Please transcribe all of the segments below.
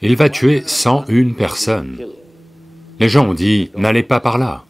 Il va tuer 101 personnes. Les gens ont dit, n'allez pas par là,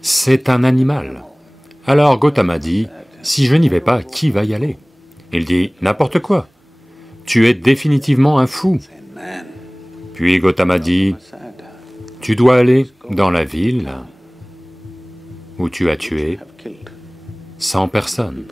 c'est un animal. Alors Gautama dit, si je n'y vais pas, qui va y aller? Il dit, n'importe quoi, tu es définitivement un fou. Puis Gautama dit, tu dois aller dans la ville où tu as tué 100 personnes.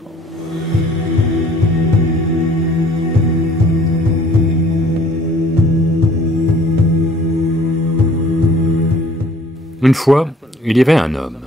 Une fois, il y avait un homme.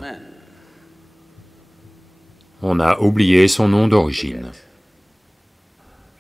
On a oublié son nom d'origine.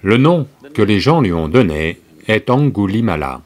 Le nom que les gens lui ont donné est Angulimala.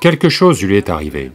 Quelque chose lui est arrivé.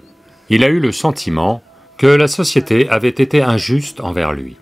Il a eu le sentiment que la société avait été injuste envers lui.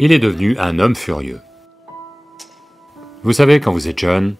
Il est devenu un homme furieux. Vous savez, quand vous êtes jeune,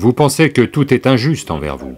vous pensez que tout est injuste envers vous.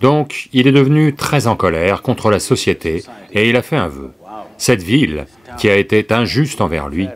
Donc, il est devenu très en colère contre la société et il a fait un vœu. Cette ville, qui a été injuste envers lui,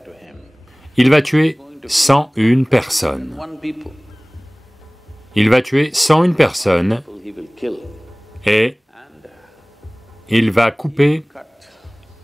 il va tuer 101 personnes. Il va tuer 101 personnes et il va couper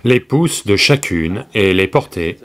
les pouces de chacune et les porter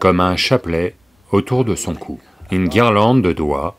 comme un chapelet autour de son cou, une guirlande de doigts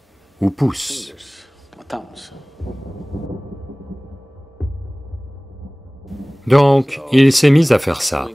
Donc, il s'est mis à faire ça.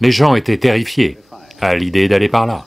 Les gens étaient terrifiés à l'idée d'aller par là.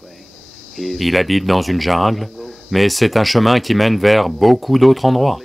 Il habite dans une jungle, mais c'est un chemin qui mène vers beaucoup d'autres endroits.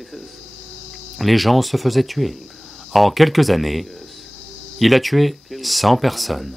Les gens se faisaient tuer. En quelques années, il a tué 100 personnes.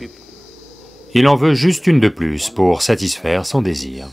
Il en veut juste une de plus pour satisfaire son désir.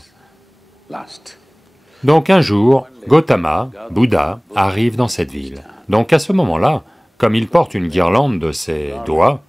Donc un jour, Gautama, Bouddha, arrive dans cette ville. Donc à ce moment-là, comme il porte une guirlande de ses doigts,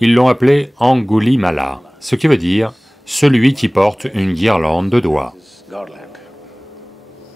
ils l'ont appelé Angulimala, ce qui veut dire celui qui porte une guirlande de doigts.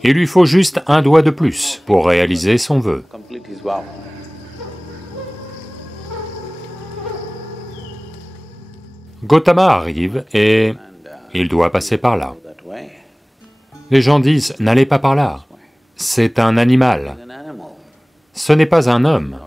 Il lui faut juste un doigt de plus pour réaliser son vœu. Gautama arrive et il doit passer par là. Les gens disent, n'allez pas par là, c'est un animal. Ce n'est pas un homme.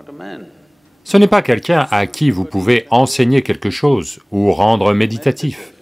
Ce n'est pas quelqu'un à qui vous pouvez enseigner quelque chose ou rendre méditatif.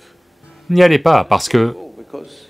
N'y allez pas parce que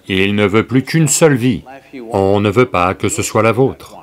il ne veut plus qu'une seule vie. On ne veut pas que ce soit la vôtre.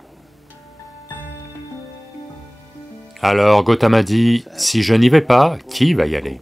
Alors Gautama dit, si je n'y vais pas, qui va y aller?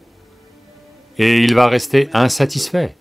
Et il va rester insatisfait.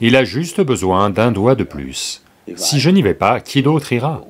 Il a juste besoin d'un doigt de plus. Si je n'y vais pas, qui d'autre ira?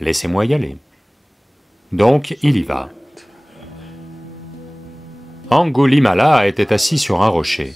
Laissez-moi y aller. Donc il y va. Angulimala était assis sur un rocher.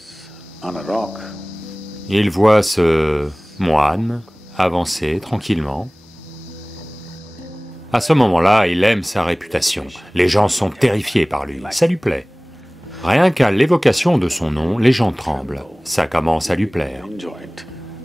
Il voit ce moine avancer tranquillement. À ce moment-là, il aime sa réputation. Les gens sont terrifiés par lui, ça lui plaît. Rien qu'à l'évocation de son nom, les gens tremblent, ça commence à lui plaire.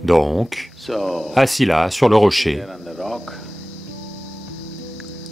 Donc, assis là, sur le rocher,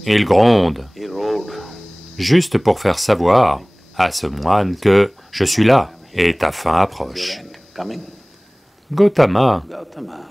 il gronde, juste pour faire savoir à ce moine que je suis là et ta fin approche. Gautama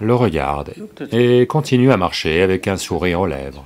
le regarde et continue à marcher avec un sourire aux lèvres,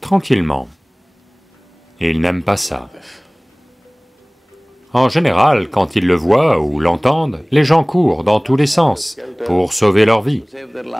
tranquillement. Il n'aime pas ça. En général, quand ils le voient ou l'entendent, les gens courent dans tous les sens pour sauver leur vie.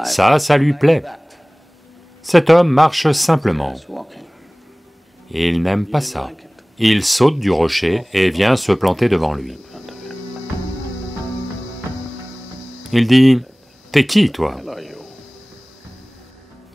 Ça, ça lui plaît. Cet homme marche simplement. Il n'aime pas ça. Il saute du rocher et vient se planter devant lui. Il dit, « T'es qui, toi ?»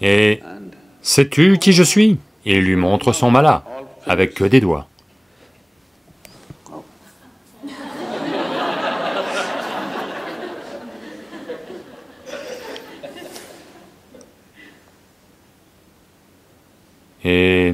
Et, « Sais-tu qui je suis ?» Il lui montre son mala, avec que des doigts. Et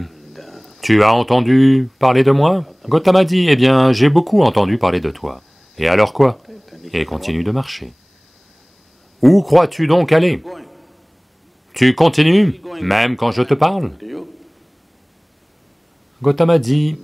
tu as entendu parler de moi? Gautama dit, eh bien, j'ai beaucoup entendu parler de toi. Et alors quoi? Et continue de marcher. Où crois-tu donc aller? Tu continues, même quand je te parle? Gautama dit,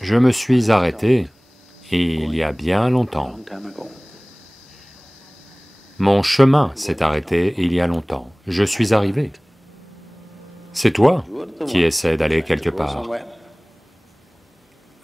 je me suis arrêté il y a bien longtemps. Mon chemin s'est arrêté il y a longtemps, je suis arrivé. C'est toi qui essaies d'aller quelque part.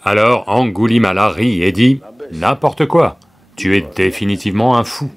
Alors Angulimala rit et dit, n'importe quoi, tu es définitivement un fou.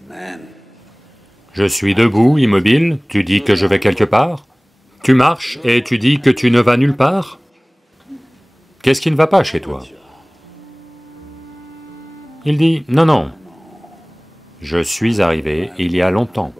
Je suis debout, immobile, tu dis que je vais quelque part Tu marches et tu dis que tu ne vas nulle part Qu'est-ce qui ne va pas chez toi? Il dit, non, non, je suis arrivé il y a longtemps,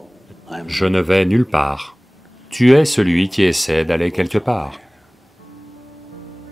je ne vais nulle part. Tu es celui qui essaie d'aller quelque part.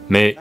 Mais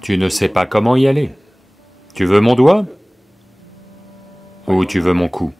tu ne sais pas comment y aller. Tu veux mon doigt Ou tu veux mon cou?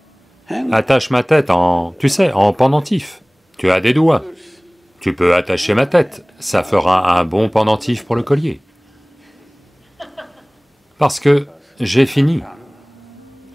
Attache ma tête en, tu sais, en pendentif. Tu as des doigts. Tu peux attacher ma tête, ça fera un bon pendentif pour le collier. Parce que j'ai fini.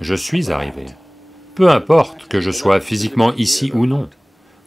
Je suis arrivé. Peu importe que je sois physiquement ici ou non,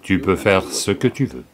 tu peux faire ce que tu veux.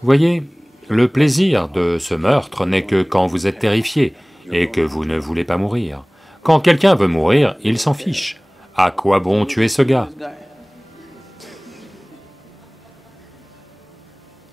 Voyez, le plaisir de ce meurtre n'est que quand vous êtes terrifié et que vous ne voulez pas mourir. Quand quelqu'un veut mourir, il s'en fiche. À quoi bon tuer ce gars?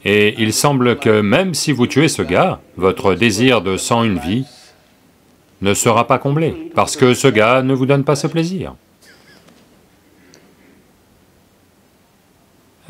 Et il semble que même si vous tuez ce gars, votre désir de sang une vie ne sera pas comblé, parce que ce gars ne vous donne pas ce plaisir.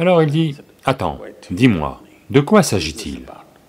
Alors il dit, attends, dis-moi, de quoi s'agit-il?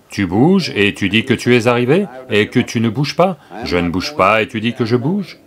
Tu bouges et tu dis que tu es arrivé et que tu ne bouges pas? Je ne bouge pas et tu dis que je bouge?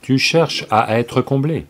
Tu cherches à être comblé,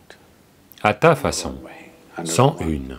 à ta façon, sans une.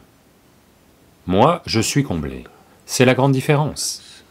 Moi, je suis comblé, c'est la grande différence.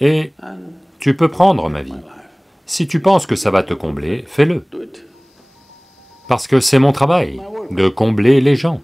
Et tu peux prendre ma vie. Si tu penses que ça va te combler, fais-le. Parce que c'est mon travail, de combler les gens.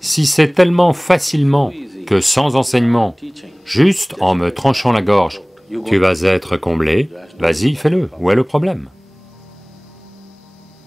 Si c'est tellement facilement que sans enseignement, juste en me tranchant la gorge, tu vas être comblé, vas-y, fais-le, où est le problème?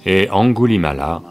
Et Angulimala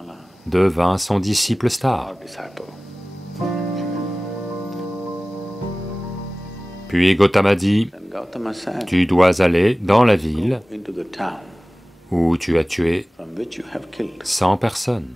devint son disciple star. Puis Gautama dit, tu dois aller dans la ville où tu as tué 100 personnes.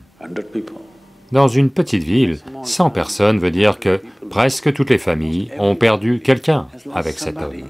Dans une petite ville, 100 personnes veut dire que presque toutes les familles ont perdu quelqu'un avec cet homme.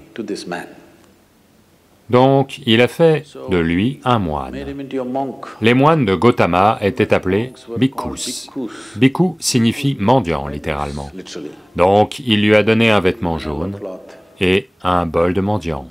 Donc, il a fait de lui un moine. Les moines de Gautama étaient appelés bhikkhus. Bhikkhu signifie mendiant, littéralement. Donc, il lui a donné un vêtement jaune et un bol de mendiant.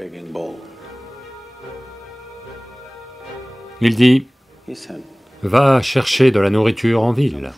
Il dit, va chercher de la nourriture en ville.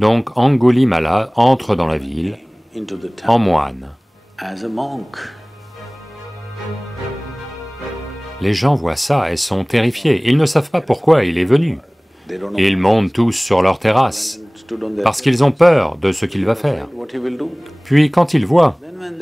Donc Angulimala entre dans la ville en moine. Les gens voient ça et sont terrifiés, ils ne savent pas pourquoi il est venu. Ils montent tous sur leur terrasse, parce qu'ils ont peur de ce qu'il va faire. Puis quand ils voient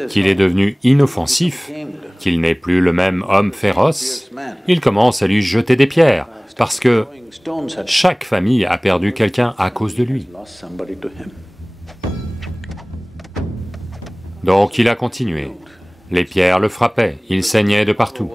qu'il est devenu inoffensif, qu'il n'est plus le même homme féroce, ils commencent à lui jeter des pierres, parce que chaque famille a perdu quelqu'un à cause de lui. Donc il a continué. Les pierres le frappaient, il saignait de partout.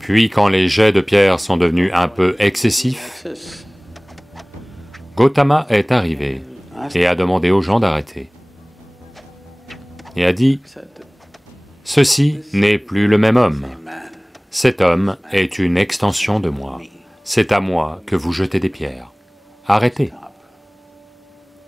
Puis quand les jets de pierres sont devenus un peu excessifs, Gautama est arrivé et a demandé aux gens d'arrêter. Et a dit, « Ceci n'est plus le même homme. Cet homme est une extension de moi. C'est à moi que vous jetez des pierres. Arrêtez.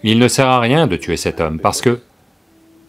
Il ne sert à rien de tuer cet homme parce que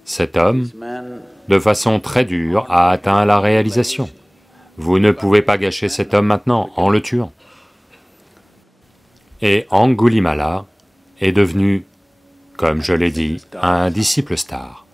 cet homme, de façon très dure, a atteint la réalisation. Vous ne pouvez pas gâcher cet homme maintenant en le tuant. Et Angulimala est devenu, comme je l'ai dit, un disciple star.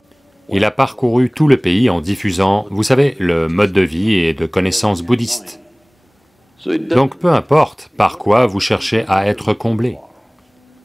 Il a parcouru tout le pays en diffusant, vous savez, le mode de vie et de connaissances bouddhistes. Donc peu importe par quoi vous cherchez à être comblé.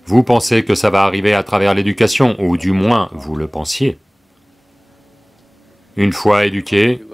Vous pensez que ça va arriver à travers l'éducation, ou du moins vous le pensiez. Une fois éduqué,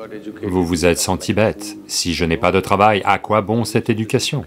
vous vous êtes senti bête. Si je n'ai pas de travail, à quoi bon cette éducation?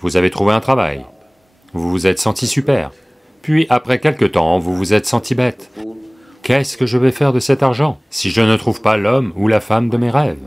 Vous avez trouvé un travail, vous vous êtes senti super. Puis après quelque temps, vous vous êtes senti bête. Qu'est-ce que je vais faire de cet argent si je ne trouve pas l'homme ou la femme de mes rêves?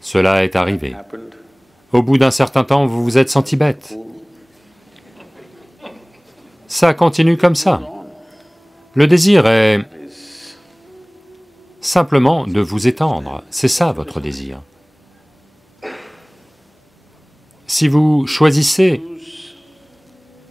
Cela est arrivé. Au bout d'un certain temps, vous vous êtes senti bête. Ça continue comme ça. Le désir est simplement de vous étendre, c'est ça votre désir. Si vous choisissez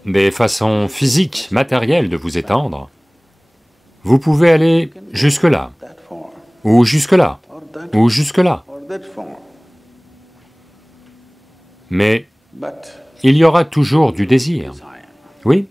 des façons physiques, matérielles de vous étendre, vous pouvez aller jusque-là, ou jusque-là, ou jusque-là. Mais il y aura toujours du désir. Oui?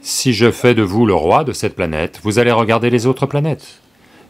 Si je fais de vous le roi de cette planète, vous allez regarder les autres planètes.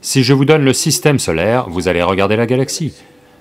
Si je vous donne le système solaire, vous allez regarder la galaxie.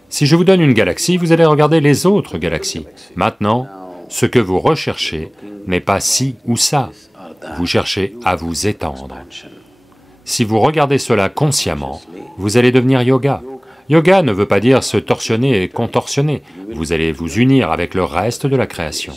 Si je vous donne une galaxie, vous allez regarder les autres galaxies. Maintenant, ce que vous recherchez n'est pas ci ou ça, vous cherchez à vous étendre. Si vous regardez cela consciemment, vous allez devenir yoga. Yoga ne veut pas dire se torsionner et contorsionner, vous allez vous unir avec le reste de la création.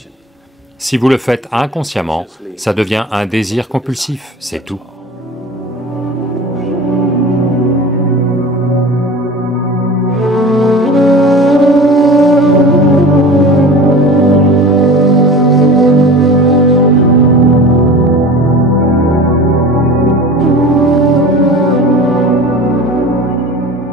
Si vous le faites inconsciemment, ça devient un désir compulsif, c'est tout.